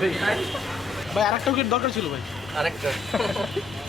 ভাই। আরেকটা উইকেট দরকার ছিল ভাই। আরেকটা।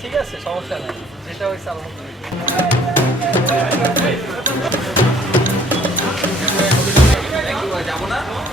ঠিক আছে সমস্যা নেই। যেটা হয়েছে আলহামদুলিল্লাহ।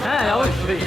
হ্যাঁ অবশ্যই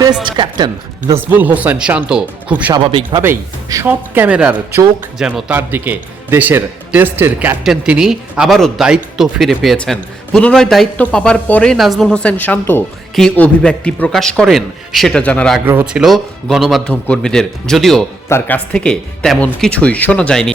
টেস্ট ক্যাপ্টেন নজবুল হোসেন শান্ত খুব স্বাভাবিকভাবেই সব ক্যামেরার চোখ যেন তার দিকে দেশের টেস্টের ক্যাপ্টেন তিনি আবারও দায়িত্ব ফিরে পেয়েছেন। পুনরায় দায়িত্ব পাবার পরে নাজমুল হোসেন শান্ত কি অভিব্যক্তি প্রকাশ করেন সেটা জানার আগ্রহ ছিল গণমাধ্যম কর্মীদের। যদিও তার কাছ থেকে তেমন কিছুই শোনা যায়নি।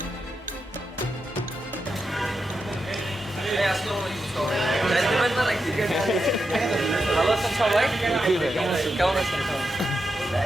কেমন আছেন?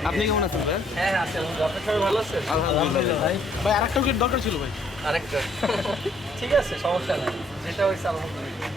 আপনি কেমন আছেন ভাই? হ্যাঁ হ্যাঁ আছি। আপনার সবাই ভালো আছেন? আলহামদুলিল্লাহ ভাই। ভাই। আরেকটা উইকেট দরকার ছিল ভাই। আরেকটা। ঠিক আছে সমস্যা নেই। যেটা হয়েছে আলহামদুলিল্লাহ।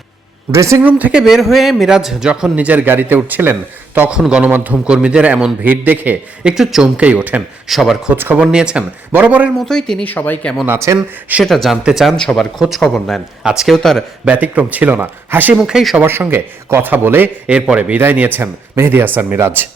ড্রেসিং রুম থেকে বের হয়ে মিরাজ যখন নিজের গাড়িতে উঠছিলেন তখন গণমাধ্যম কর্মীদের এমন ভিড় দেখে একটু চমকেই ওঠেন। সবার খোঁজ খবর নিয়েছেন। বরাবরের মতোই তিনি সবাই কেমন আছেন সেটা জানতে চান সবার খোঁজ খবর নেন। আজকেও তার ব্যতিক্রম ছিল না। হাসি মুখেই সবার সঙ্গে কথা বলে এরপরে বিদায় নিয়েছেন মেহেদি হাসান মিরাজ।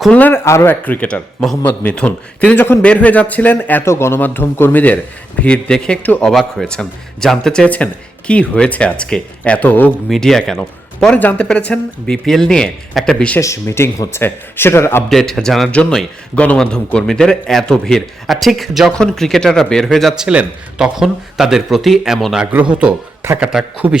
খুলনার আরও এক ক্রিকেটার, মোহাম্মদ মিথুন। তিনি যখন বের হয়ে যাচ্ছিলেন, এত গণমাধ্যম কর্মীদের ভিড় দেখে একটু অবাক হয়েছেন। জানতে চেয়েছেন, কি হয়েছে আজকে? এত মিডিয়া কেন? পরে জানতে পেরেছেন, বিপিএল নিয়ে একটা বিশেষ মিটিং হচ্ছে। সেটার আপডেট জানার জন্যই গণমাধ্যম কর্মীদের এত ভিড়। আর ঠিক যখন ক্রিকেটাররা বের হয়ে যাচ্ছিলেন, তখন তাদের প্রতি এমন আগ্রহ তো থাকাটা খুবই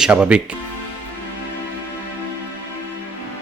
স্বাভাবিক।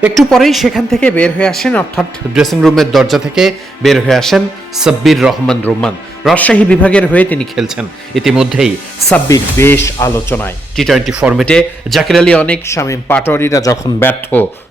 একটু পরেই সেখান থেকে বের হয়ে আসেন, অর্থাৎ ড্রেসিং রুমের দরজা থেকে বের হয়ে আসেন সাব্বির রহমান রুমান। রাজশাহী বিভাগের হয়ে তিনি খেলছেন। ইতিমধ্যেই সাব্বির বেশ আলোচনায়। টি টোয়েন্টি ফর্মেটে জাকির আলী, অনেক, শামীম পাটোয়ারিরা যখন ব্যর্থ,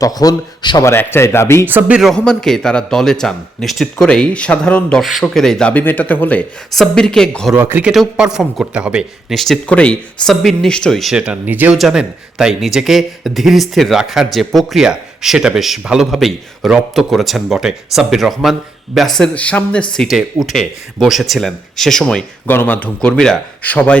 তখন সবার একটাই দাবি, সাব্বির রহমানকে তারা দলে চান। নিশ্চিত করেই সাধারণ দর্শকের এই দাবি মেটাতে হলে সাব্বিরকে ঘরোয়া ক্রিকেটেও পারফর্ম করতে হবে। নিশ্চিত করেই সাব্বির নিশ্চয়ই সেটা নিজেও জানেন। তাই নিজেকে ধীর স্থির রাখার যে প্রক্রিয়া সেটা বেশ ভালোভাবেই রপ্ত করেছেন বটে। সাব্বির রহমান ব্যাসের সামনের সিটে উঠে বসেছিলেন। সে সময় গণমাধ্যম কর্মীরা সবাই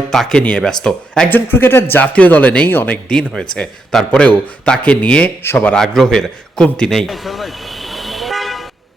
তাকে নিয়ে ব্যস্ত। একজন ক্রিকেটার জাতীয় দলে নেই, অনেক দিন হয়েছে। তারপরেও তাকে নিয়ে সবার আগ্রহের কমতি নেই।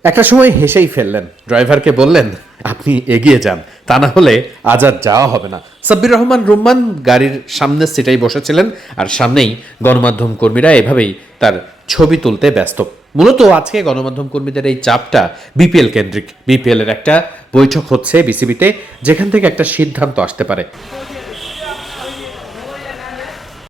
একটা সময় হেসেই ফেললেন। ড্রাইভারকে বললেন, আপনি এগিয়ে যান, তা না হলে আজ আর যাওয়া হবে না। সাব্বির রহমান রুম্মান গাড়ির সামনের সিটেই বসেছিলেন, আর সামনেই গণমাধ্যম কর্মীরা এভাবেই তার ছবি তুলতে ব্যস্ত। মূলত আজকে গণমাধ্যম কর্মীদের এই চাপটা বিপিএল কেন্দ্রিক। বিপিএল এর একটা বৈঠক হচ্ছে বিসিবিতে, যেখান থেকে একটা সিদ্ধান্ত আসতে পারে।